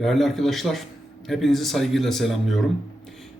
Değerli arkadaşlar, hepinizi saygıyla selamlıyorum.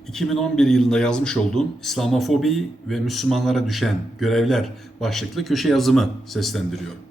2011 yılında yazmış olduğum İslamofobi ve Müslümanlara düşen görevler başlıklı köşe yazımı seslendiriyorum.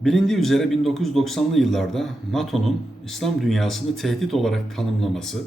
Bilindiği üzere 1990'lı yıllarda NATO'nun İslam dünyasını tehdit olarak tanımlaması,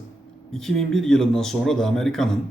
2001 yılından sonra da Amerika'nın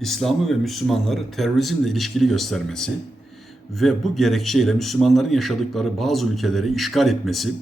İslam'ı ve Müslümanları terörizmle ilişkili göstermesi ve bu gerekçeyle Müslümanların yaşadıkları bazı ülkeleri işgal etmesi,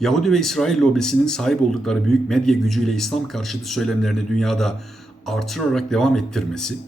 Yahudi ve İsrail lobisinin sahip oldukları büyük medya gücüyle İslam karşıtı söylemlerini dünyada artırarak devam ettirmesi,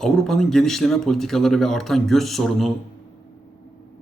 Avrupa'nın genişleme politikaları ve artan göç sorunu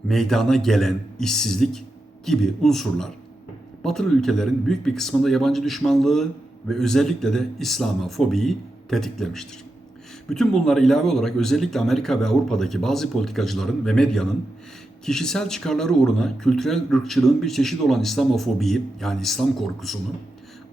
meydana gelen işsizlik gibi unsurlar Batılı ülkelerin büyük bir kısmında yabancı düşmanlığı ve özellikle de İslamofobiyi tetiklemiştir. Bütün bunlara ilave olarak özellikle Amerika ve Avrupa'daki bazı politikacıların ve medyanın kişisel çıkarları uğruna kültürel ırkçılığın bir çeşidi olan İslamofobiyi yani İslam korkusunu,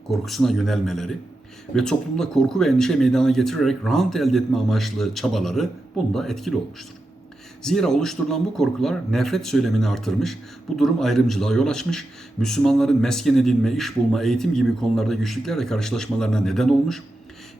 korkusuna yönelmeleri ve toplumda korku ve endişe meydana getirerek rant elde etme amaçlı çabaları bunda etkili olmuştur. Zira oluşturulan bu korkular nefret söylemini artırmış, bu durum ayrımcılığa yol açmış, Müslümanların mesken edinme, iş bulma, eğitim gibi konularda güçlüklerle karşılaşmalarına neden olmuş,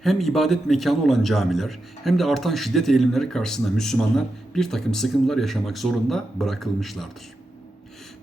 hem ibadet mekanı olan camiler hem de artan şiddet eğilimleri karşısında Müslümanlar bir takım sıkıntılar yaşamak zorunda bırakılmışlardır.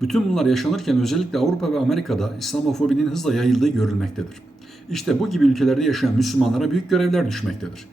Bütün bunlar yaşanırken özellikle Avrupa ve Amerika'da İslamofobinin hızla yayıldığı görülmektedir. İşte bu gibi ülkelerde yaşayan Müslümanlara büyük görevler düşmektedir.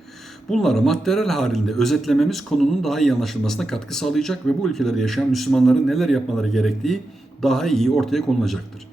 Bunları maddeler halinde özetlememiz konunun daha iyi anlaşılmasına katkı sağlayacak ve bu ülkelerde yaşayan Müslümanların neler yapmaları gerektiği daha iyi ortaya konulacaktır.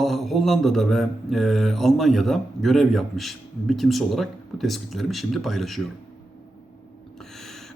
Hollanda'da ve e, Almanya'da görev yapmış bir kimse olarak bu tespitlerimi şimdi paylaşıyorum.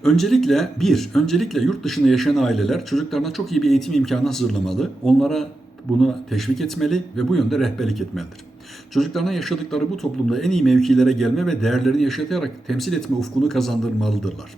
Öncelikle bir, öncelikle yurt dışında yaşayan aileler çocuklarına çok iyi bir eğitim imkanı hazırlamalı. Onlara bunu teşvik etmeli ve bu yönde rehberlik etmelidir. Çocuklarına yaşadıkları bu toplumda en iyi mevkilere gelme ve değerlerini yaşatarak temsil etme ufkunu kazandırmalıdırlar.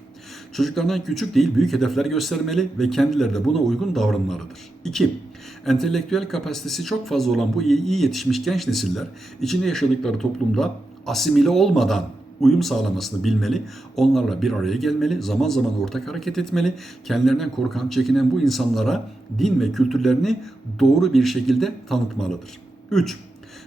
Çocuklarına küçük değil büyük hedefler göstermeli ve kendileri de buna uygun davranmalıdır. 2. Entelektüel kapasitesi çok fazla olan bu iyi yetişmiş genç nesiller içinde yaşadıkları toplumda asimile olmadan uyum sağlamasını bilmeli, onlarla bir araya gelmeli, zaman zaman ortak hareket etmeli, kendilerinden korkan, çekinen bu insanlara din ve kültürlerini doğru bir şekilde tanıtmalıdır. 3.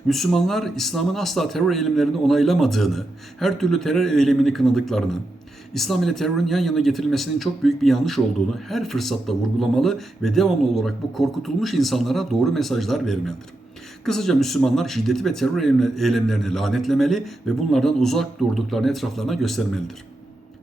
Müslümanlar İslam'ın asla terör eylemlerini onaylamadığını, her türlü terör eylemini kınadıklarını, İslam ile terörün yan yana getirilmesinin çok büyük bir yanlış olduğunu her fırsatta vurgulamalı ve devamlı olarak bu korkutulmuş insanlara doğru mesajlar vermelidir. Kısaca Müslümanlar şiddeti ve terör eylemlerini lanetlemeli ve bunlardan uzak durduklarını etraflarına göstermelidir.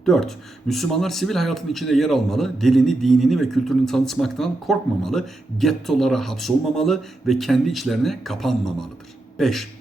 4. Müslümanlar sivil hayatın içinde yer almalı, dilini, dinini ve kültürünü tanıtmaktan korkmamalı, gettolara hapsolmamalı ve kendi içlerine kapanmamalıdır. 5.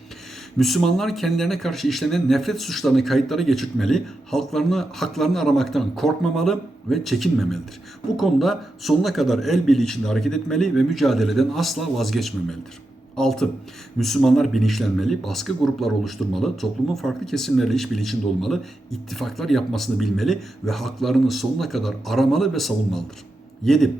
Müslümanlar kendilerine karşı işlenen nefret suçlarını kayıtlara geçirtmeli, halklarını, haklarını aramaktan korkmamalı ve çekinmemelidir. Bu konuda sonuna kadar el birliği içinde hareket etmeli ve mücadeleden asla vazgeçmemelidir. 6. Müslümanlar bilinçlenmeli, baskı grupları oluşturmalı, toplumun farklı kesimlerle işbirliği içinde olmalı, ittifaklar yapmasını bilmeli ve haklarını sonuna kadar aramalı ve savunmalıdır. 7.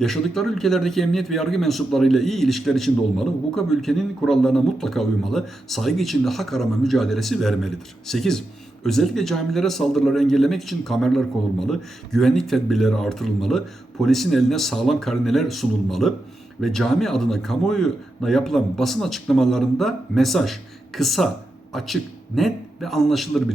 Yaşadıkları ülkelerdeki emniyet ve yargı mensuplarıyla iyi ilişkiler içinde olmalı, hukuka ve ülkenin kurallarına mutlaka uymalı, saygı içinde hak arama mücadelesi vermelidir. 8. Özellikle camilere saldırıları engellemek için kameralar konulmalı, güvenlik tedbirleri artırılmalı, polisin eline sağlam karineler sunulmalı ve cami adına kamuoyuna yapılan basın açıklamalarında mesaj kısa, açık, net ve anlaşılır bir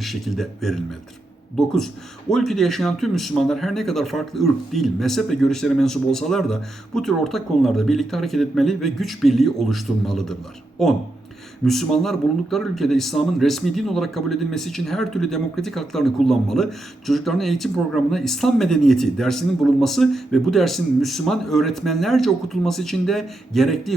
şekilde verilmelidir. 9. O ülkede yaşayan tüm Müslümanlar her ne kadar farklı ırk, dil, mezhep ve görüşlere mensup olsalar da bu tür ortak konularda birlikte hareket etmeli ve güç birliği oluşturmalıdırlar. 10. Müslümanlar bulundukları ülkede İslam'ın resmi din olarak kabul edilmesi için her türlü demokratik haklarını kullanmalı, çocuklarının eğitim programına İslam medeniyeti dersinin bulunması ve bu dersin Müslüman öğretmenlerce okutulması için de gerekli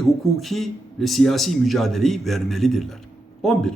hukuki ve siyasi mücadeleyi vermelidirler. 11.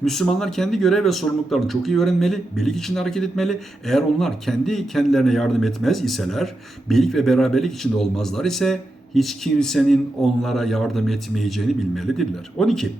Müslümanlar kendi görev ve sorumluluklarını çok iyi öğrenmeli, birlik içinde hareket etmeli. Eğer onlar kendi kendilerine yardım etmez iseler, birlik ve beraberlik içinde olmazlar ise hiç kimsenin onlara yardım etmeyeceğini bilmelidirler. 12.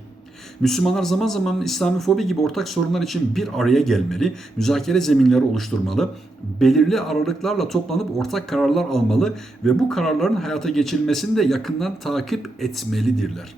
Müslümanlar zaman zaman İslamifobi gibi ortak sorunlar için bir araya gelmeli, müzakere zeminleri oluşturmalı, belirli aralıklarla toplanıp ortak kararlar almalı ve bu kararların hayata geçirilmesini de yakından takip etmelidirler.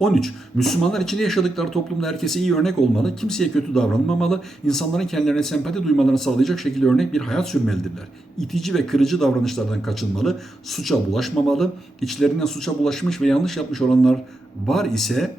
13. Müslümanlar içinde yaşadıkları toplumda herkese iyi örnek olmalı, kimseye kötü davranmamalı, insanların kendilerine sempati duymalarını sağlayacak şekilde örnek bir hayat sürmelidirler. İtici ve kırıcı davranışlardan kaçınmalı, suça bulaşmamalı, içlerinden suça bulaşmış ve yanlış yapmış olanlar var ise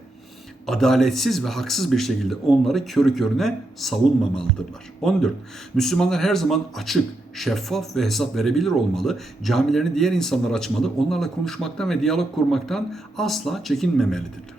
adaletsiz ve haksız bir şekilde onları körü körüne savunmamalıdırlar. 14. Müslümanlar her zaman açık, şeffaf ve hesap verebilir olmalı. Camilerini diğer insanlar açmalı. Onlarla konuşmaktan ve diyalog kurmaktan asla çekinmemelidirler.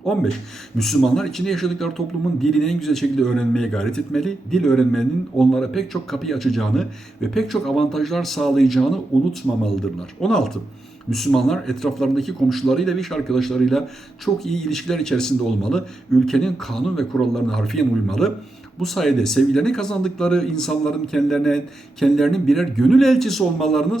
15. Müslümanlar içinde yaşadıkları toplumun dilini en güzel şekilde öğrenmeye gayret etmeli. Dil öğrenmenin onlara pek çok kapıyı açacağını ve pek çok avantajlar sağlayacağını unutmamalıdırlar. 16. Müslümanlar etraflarındaki komşularıyla ve iş arkadaşlarıyla çok iyi ilişkiler içerisinde olmalı. Ülkenin kanun ve kurallarına harfiyen uymalı. Bu sayede sevgilerini kazandıkları insanların kendilerine kendilerinin birer gönül elçisi olmalarını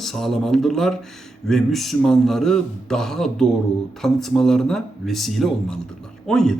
sağlamalıdırlar ve Müslümanları daha doğru tanıtmalarına vesile olmalıdırlar. 17.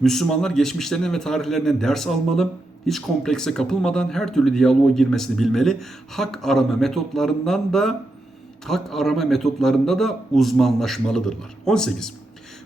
Müslümanlar geçmişlerinden ve tarihlerinden ders almalı. Hiç komplekse kapılmadan her türlü diyaloğa girmesini bilmeli. Hak arama metotlarından da hak arama metotlarında da uzmanlaşmalıdırlar. 18.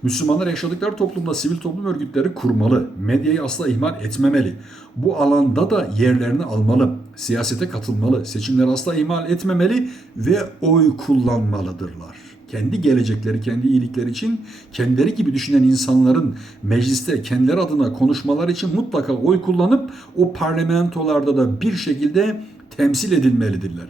Müslümanlar yaşadıkları toplumda sivil toplum örgütleri kurmalı. Medyayı asla ihmal etmemeli. Bu alanda da yerlerini almalı. Siyasete katılmalı. Seçimleri asla ihmal etmemeli ve oy kullanmalıdırlar. Kendi gelecekleri, kendi iyilikleri için kendileri gibi düşünen insanların mecliste kendileri adına konuşmalar için mutlaka oy kullanıp o parlamentolarda da bir şekilde temsil edilmelidirler.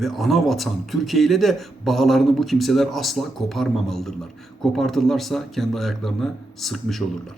Ve ana vatan Türkiye ile de bağlarını bu kimseler asla koparmamalıdırlar. Kopartırlarsa kendi ayaklarına sıkmış olurlar.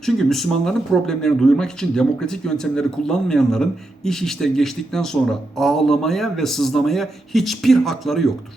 Çünkü Müslümanların problemlerini duyurmak için demokratik yöntemleri kullanmayanların iş işten geçtikten sonra ağlamaya ve sızlamaya hiçbir hakları yoktur.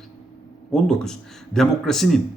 19. Demokrasinin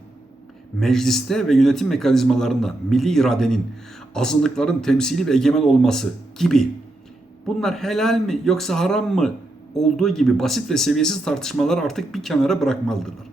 mecliste ve yönetim mekanizmalarında milli iradenin, azınlıkların temsili ve egemen olması gibi bunlar helal mi yoksa haram mı olduğu gibi basit ve seviyesiz tartışmalar artık bir kenara bırakmalıdırlar.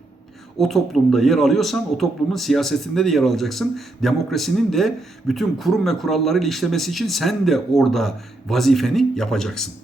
O toplumda yer alıyorsan o toplumun siyasetinde de yer alacaksın. Demokrasinin de bütün kurum ve kurallarıyla işlemesi için sen de orada vazifeni yapacaksın.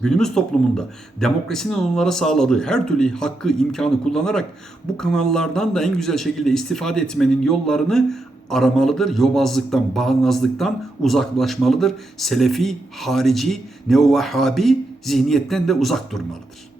Günümüz toplumunda demokrasinin onlara sağladığı her türlü hakkı, imkanı kullanarak bu kanallardan da en güzel şekilde istifade etmenin yollarını aramalıdır. Yobazlıktan, bağnazlıktan uzaklaşmalıdır. Selefi, harici, neovahhabi zihniyetten de uzak durmalıdır.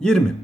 20.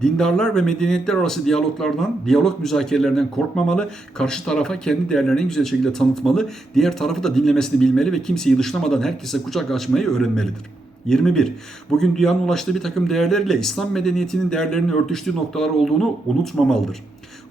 Dindarlar ve medeniyetler arası diyaloglardan, diyalog müzakerelerinden korkmamalı, karşı tarafa kendi değerlerini en güzel şekilde tanıtmalı, diğer tarafı da dinlemesini bilmeli ve kimseyi dışlamadan herkese kucak açmayı öğrenmelidir. 21. Bugün dünyanın ulaştığı bir takım değerlerle İslam medeniyetinin değerlerinin örtüştüğü noktalar olduğunu unutmamalıdır.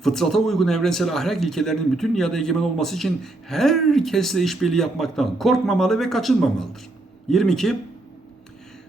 Fıtrata uygun evrensel ahlak ilkelerinin bütün dünyada egemen olması için herkesle işbirliği yapmaktan korkmamalı ve kaçınmamalıdır. 22.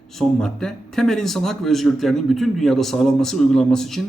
Son madde, temel insan hak ve özgürlüklerinin bütün dünyada sağlanması ve uygulanması için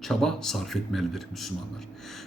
çaba sarf etmelidir Müslümanlar.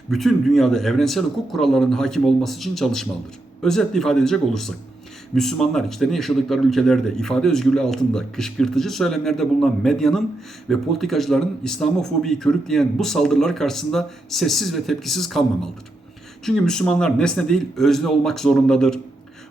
Bütün dünyada evrensel hukuk kurallarının hakim olması için çalışmalıdır. Özetle ifade edecek olursak, Müslümanlar içlerine yaşadıkları ülkelerde ifade özgürlüğü altında kışkırtıcı söylemlerde bulunan medyanın ve politikacıların İslamofobiyi körükleyen bu saldırılar karşısında sessiz ve tepkisiz kalmamalıdır. Çünkü Müslümanlar nesne değil özne olmak zorundadır.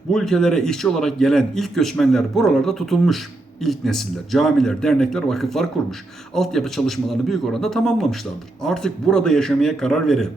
Bu ülkelere işçi olarak gelen ilk göçmenler buralarda tutulmuş. İlk nesiller, camiler, dernekler, vakıflar kurmuş. Altyapı çalışmalarını büyük oranda tamamlamışlardır. Artık burada yaşamaya karar veren,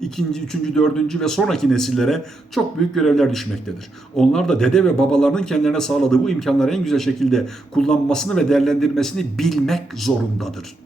ikinci, üçüncü, dördüncü ve sonraki nesillere çok büyük görevler düşmektedir. Onlar da dede ve babalarının kendilerine sağladığı bu imkanları en güzel şekilde kullanmasını ve değerlendirmesini bilmek zorundadır.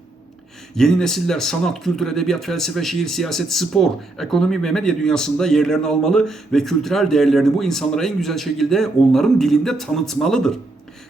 Yeni nesiller sanat, kültür, edebiyat, felsefe, şiir, siyaset, spor, ekonomi ve medya dünyasında yerlerini almalı ve kültürel değerlerini bu insanlara en güzel şekilde onların dilinde tanıtmalıdır.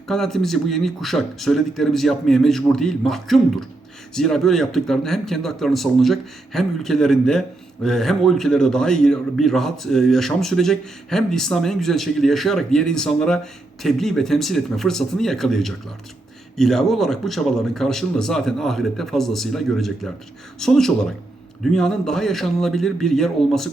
Kanaatimizi bu yeni kuşak söylediklerimizi yapmaya mecbur değil, mahkumdur. Zira böyle yaptıklarında hem kendi haklarını savunacak hem ülkelerinde e, hem o ülkelerde daha iyi bir rahat e, yaşam sürecek hem de İslam'ı en güzel şekilde yaşayarak diğer insanlara tebliğ ve temsil etme fırsatını yakalayacaklardır. İlave olarak bu çabaların karşılığını zaten ahirette fazlasıyla göreceklerdir. Sonuç olarak dünyanın daha yaşanılabilir bir yer olması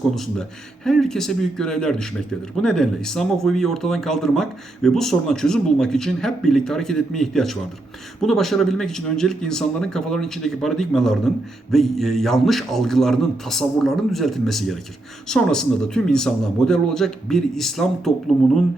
konusunda herkese büyük görevler düşmektedir. Bu nedenle İslamofobiyi ortadan kaldırmak ve bu soruna çözüm bulmak için hep birlikte hareket etmeye ihtiyaç vardır. Bunu başarabilmek için öncelikle insanların kafalarının içindeki paradigmalarının ve e, yanlış algılarının, tasavvurlarının düzeltilmesi gerekir. Sonrasında da tüm insanlığa model olacak bir İslam toplumunun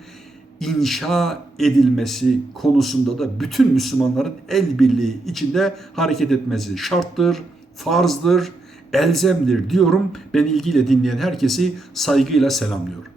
inşa edilmesi konusunda da bütün Müslümanların el birliği içinde hareket etmesi şarttır, farzdır, elzemdir diyorum. Beni ilgiyle dinleyen herkesi saygıyla selamlıyorum.